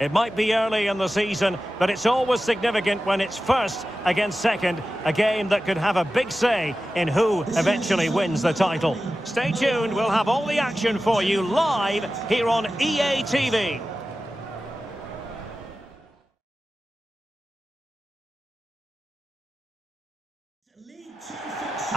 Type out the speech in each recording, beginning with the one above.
It might be early in the season, but it's always significant when it's first against second, a game that could have a big say in who eventually wins the title. Stay tuned, we'll have all the action for you live here on EA TV.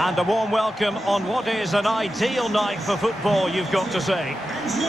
And a warm welcome on what is an ideal night for football, you've got to say.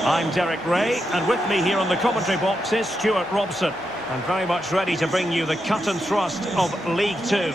I'm Derek Ray, and with me here on the commentary box is Stuart Robson. And very much ready to bring you the cut and thrust of League Two.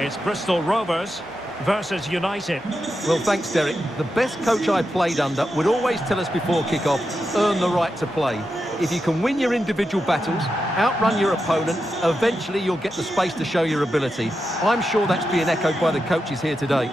It's Bristol Rovers versus United. Well, thanks, Derek. The best coach I played under would always tell us before kick-off, earn the right to play. If you can win your individual battles, outrun your opponent, eventually you'll get the space to show your ability. I'm sure that's being echoed by the coaches here today.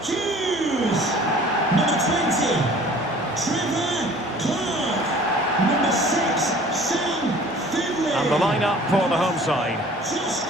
Choose number 20, Trevor Clarke. Number 6, Sam Finley. And the lineup for the home side.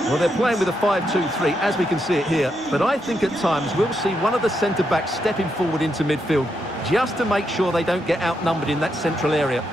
Well, they're playing with a 5-2-3, as we can see it here. But I think at times we'll see one of the centre-backs stepping forward into midfield, just to make sure they don't get outnumbered in that central area.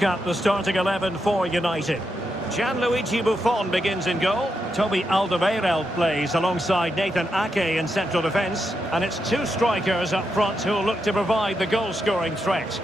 Look at the starting 11 for United. Gianluigi Buffon begins in goal. Toby Alderweireld plays alongside Nathan Ake in central defence. And it's two strikers up front who will look to provide the goal-scoring threat.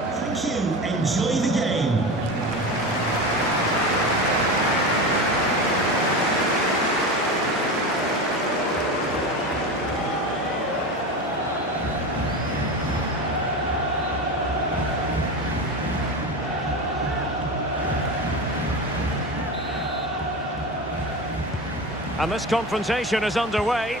And this confrontation is underway.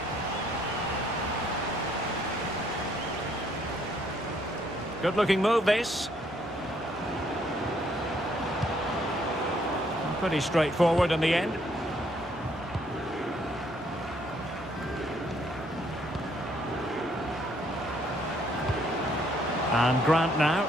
Good looking move this. Pretty straightforward in the end. And Grant now.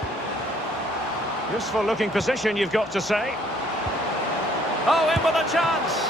Useful looking position, you've got to say. Oh, in with a chance.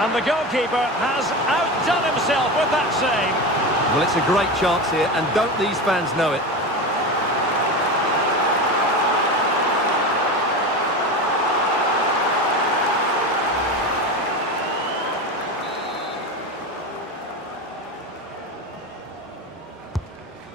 And the goalkeeper has outdone himself with that save. Well, it's a great chance here, and don't these fans know it?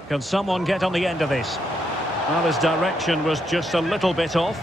Can someone get on the end of this? Well, his direction was just a little bit off.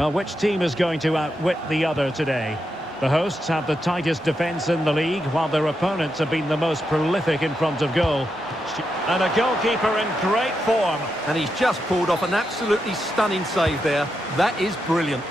Well, which team is going to outwit the other today? The hosts have the tightest defence in the league, while their opponents have been the most prolific in front of goal. And a goalkeeper in great form. And he's just pulled off an absolutely stunning save there. That is brilliant.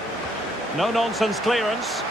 No-nonsense clearance.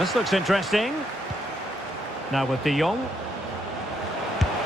This looks interesting. Now with De Jong.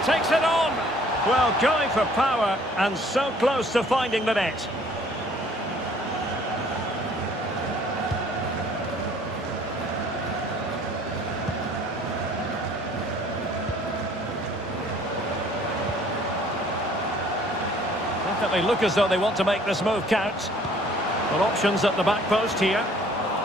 Takes it on. Well, going for power and so close to finding the net. Definitely look as though they want to make this move count. But options at the back post here.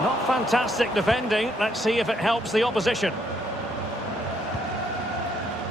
Not fantastic defending. Let's see if it helps the opposition.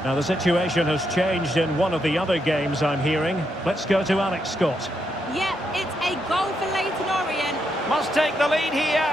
Now, the situation has changed in one of the other games I'm hearing. Let's go to Alex Scott. Yep, it's a goal for Leyton Orient. Must take the lead here.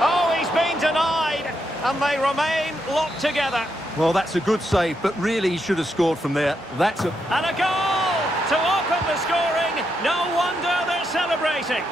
Oh, he's been denied. And they remain locked together. Well, that's a good save, but really he should have scored from there. That's a... And a goal to open the scoring. No wonder they're celebrating.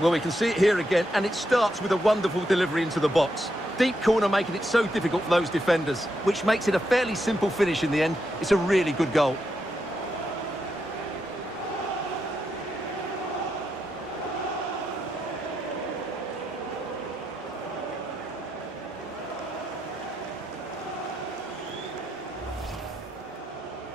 Well, we can see it here again, and it starts with a wonderful delivery into the box. Deep corner making it so difficult for those defenders, which makes it a fairly simple finish in the end. It's a really good goal.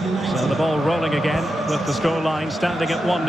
So the ball rolling again with the scoreline standing at 1-0.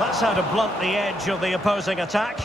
That's how to blunt the edge of the opposing attack.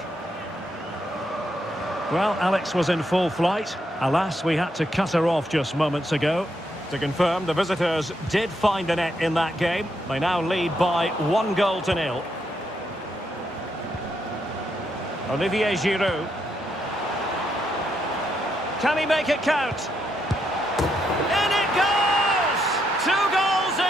Well, Alex was in full flight. Alas, we had to cut her off just moments ago. To confirm, the visitors did find a net in that game. They now lead by one goal to nil. Olivier Giroud. Can he make it count?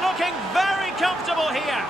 Looking very comfortable here.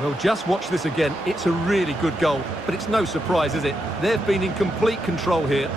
Well, just watch this again. It's a really good goal, but it's no surprise, is it? They've been in complete control here.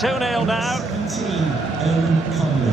2-0 now. 17, Owen Conley.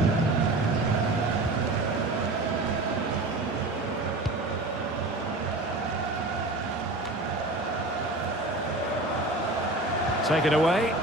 Take it away.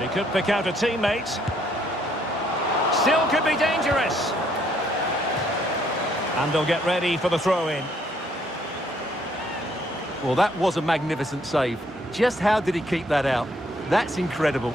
He could pick out a teammate. Still could be dangerous. And they'll get ready for the throw-in. Well, that was a magnificent save. Just how did he keep that out? That's incredible.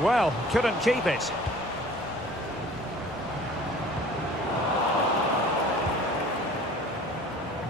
Well, couldn't keep it.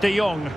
De Jong.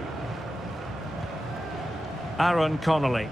Aaron Connolly.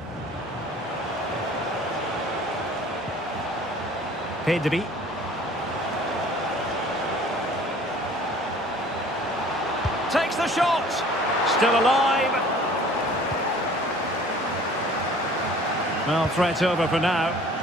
Pedri. Takes the shot. Still alive. Well, threat over for now.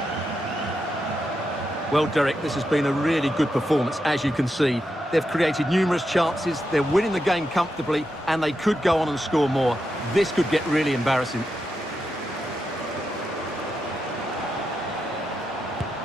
Well, Derek, this has been a really good performance, as you can see. They've created numerous chances, they're winning the game comfortably, and they could go on and score more. This could get really embarrassing.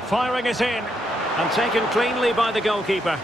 Firing it in and taken cleanly by the goalkeeper.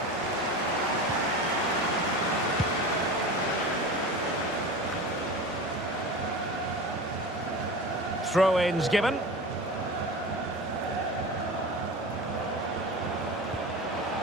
Throw-ins given.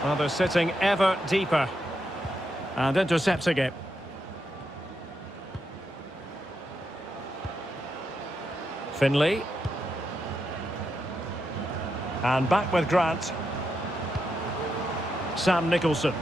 Well, they're sitting ever deeper. And intercepting it. Finley. And back with Grant. Sam Nicholson.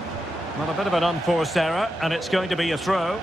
Well, a bit of an unforced error, and it's going to be a throw.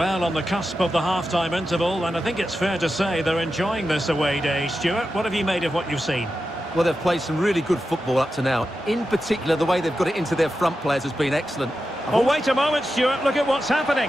Well, on the cusp of the half-time interval, and I think it's fair to say they're enjoying this away day. Stuart, what have you made of what you've seen? Well, they've played some really good football up to now. In particular, the way they've got it into their front players has been excellent. Oh, wait a moment, Stuart. Look at what's happening.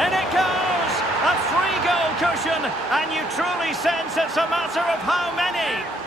And it goes! A three-goal cushion, and you truly sense it's a matter of how many.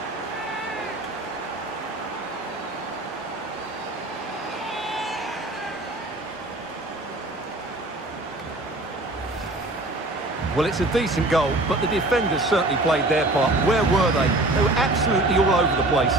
Well, it's a decent goal, but the defenders certainly played their part. Where were they? They were absolutely all over the place.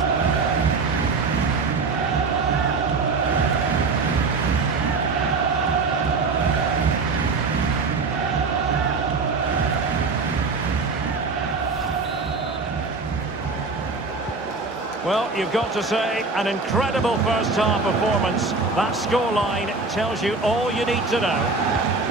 Well, you've got to say, an incredible first-half performance. That scoreline tells you all you need to know.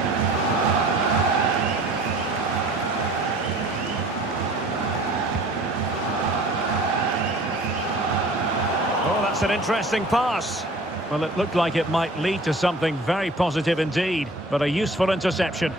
An interesting pass. Well, it looked like it might lead to something very positive indeed, but a useful interception.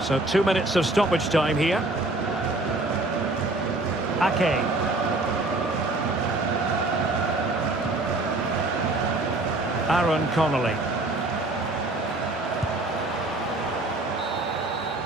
So two minutes of stoppage time here. Ake. Aaron Connolly.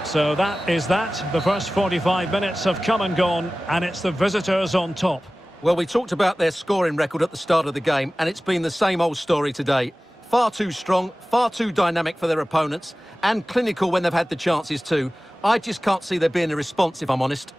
So that is that. The first 45 minutes have come and gone, and it's the visitors on top. Well, we talked about their scoring record at the start of the game, and it's been the same old story today. Far too strong, far too dynamic for their opponents, and clinical when they've had the chances too. I just can't see there being a response, if I'm honest.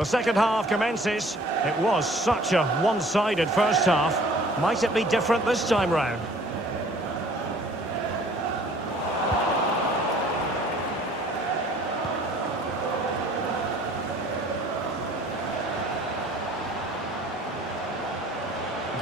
The second half commences. It was such a one-sided first half. Might it be different this time round?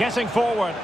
Getting forward.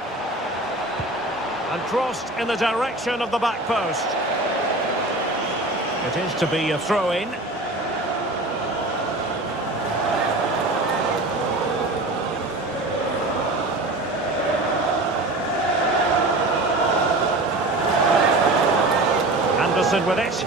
And crossed in the direction of the back post. It is to be a throw-in. Anderson with it.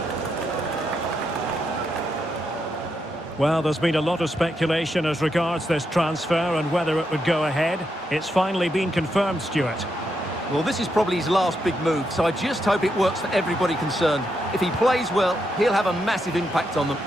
Well, there's been a lot of speculation as regards this transfer and whether it would go ahead. It's finally been confirmed, Stuart. Well, this is probably his last big move, so I just hope it works for everybody concerned. If he plays well, he'll have a massive impact on them.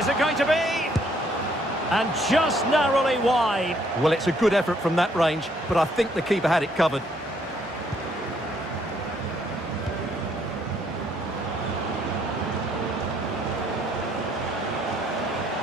Is it going to be? And just narrowly wide. Well, it's a good effort from that range, but I think the keeper had it covered.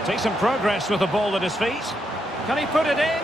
Take some progress with the ball at his feet. Can he put it in?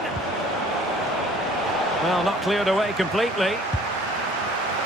Well, not cleared away completely.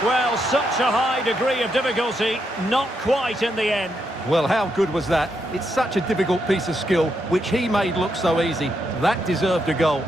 Well, such a high degree of difficulty, not quite in the end. Well, how good was that? It's such a difficult piece of skill, which he made look so easy. That deserved a goal.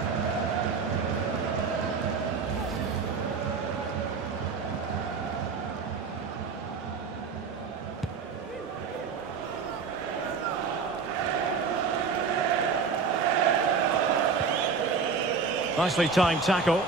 Nicely timed tackle.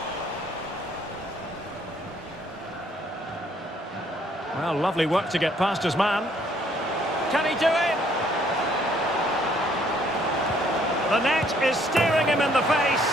Well, lovely work to get past his man. Can he do it? The net is staring him in the face.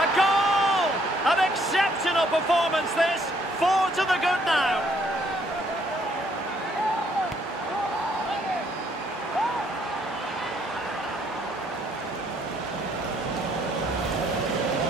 A goal! An exceptional performance this. Four to the good now.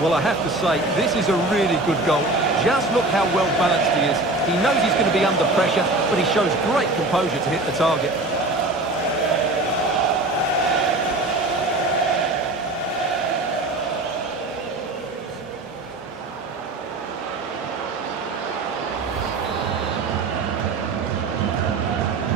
Well, I have to say, this is a really good goal. Just look how well balanced he is. He knows he's going to be under pressure, but he shows great composure to hit the target.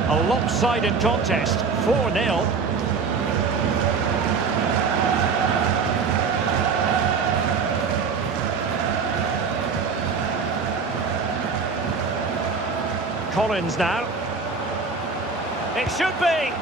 A lopsided contest, 4-0. Collins now. It should be.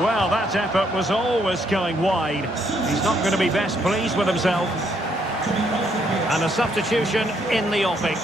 Well, that effort was always going wide. He's not going to be best pleased with himself. And a substitution in the offing.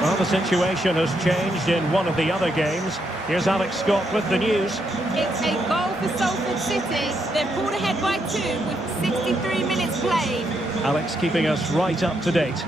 Well, the situation has changed in one of the other games. Here's Alex Scott with the news. It's a goal for Salford City. They're pulled ahead by two with 63 minutes played. Alex keeping us right up to date.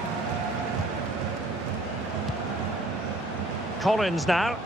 Collins now.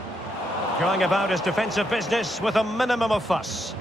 Going about his defensive business with a minimum of fuss.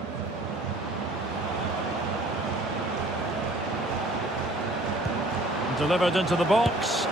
Delivered into the box.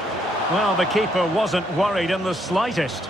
Well, the keeper wasn't worried in the slightest.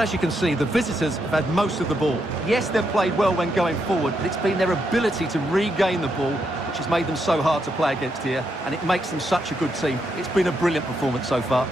Well, as you can see, the visitors have had most of the ball. Yes, they've played well when going forward, but it's been their ability to regain the ball which has made them so hard to play against here, and it makes them such a good team. It's been a brilliant performance so far.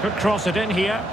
Could cross it in here.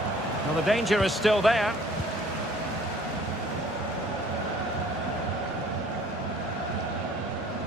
Well, the danger is still there.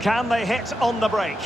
Can they hit on the break?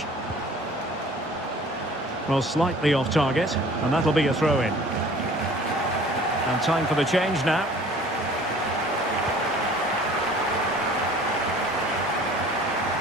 Well, slightly off target, and that'll be a throw-in. And time for the change now.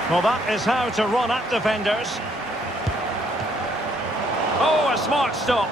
Well, that is how to run at defenders. Oh, a smart stop.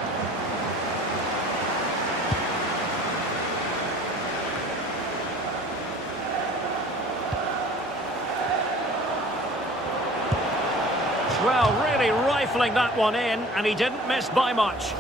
Well, really rifling that one in, and he didn't miss by much.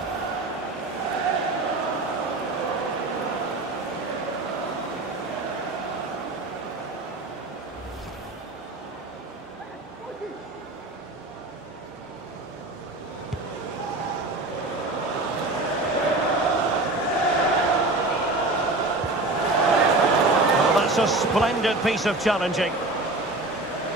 Well, that's a splendid piece of challenging.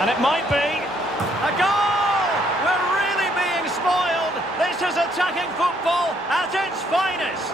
And it might be a goal! We're really being spoiled. This is attacking football at its finest.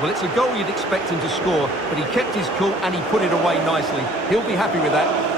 Well, it's a goal you'd expect him to score, but he kept his cool and he put it away nicely. He'll be happy with that.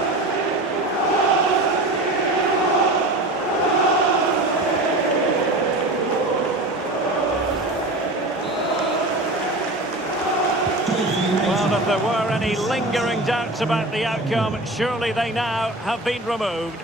Well, if there were any lingering doubts about the outcome, surely they now have been removed.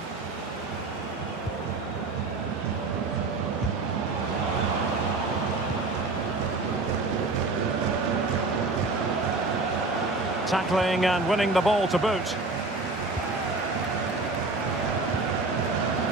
Tackling and winning the ball to boot.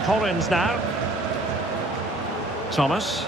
Collins now. Thomas.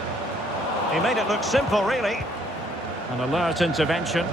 He made it look simple, really. An alert intervention.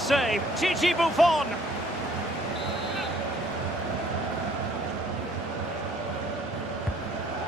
Save? Chichi Buffon.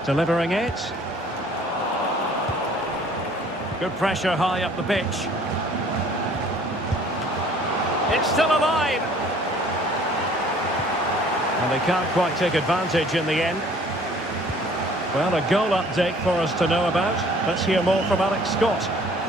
Delivering it. Good pressure high up the pitch. It's still alive. And they can't quite take advantage in the end. Well, a goal update for us to know about. Let's hear more from Alex Scott.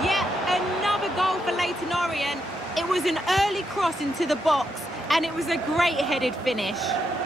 Yeah, another goal for Leyton Orient. It was an early cross into the box, and it was a great headed finish.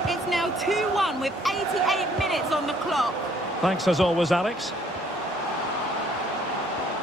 It's now 2-1 with 88 minutes on the clock. Thanks as always, Alex.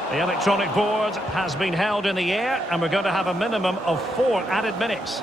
The electronic board has been held in the air, and we're going to have a minimum of four added minutes.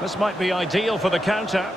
This might be ideal for the counter.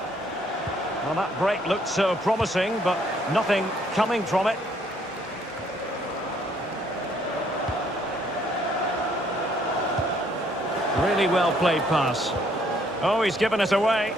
Well, that break looked so promising, but nothing coming from it. Really well played pass. Oh, he's given it away.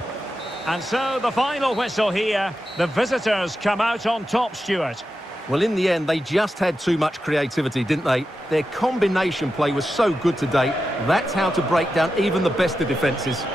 And so the final whistle here. The visitors come out on top, Stuart. Well, in the end, they just had too much creativity, didn't they? Their combination play was so good today. That's how to break down even the best of defences.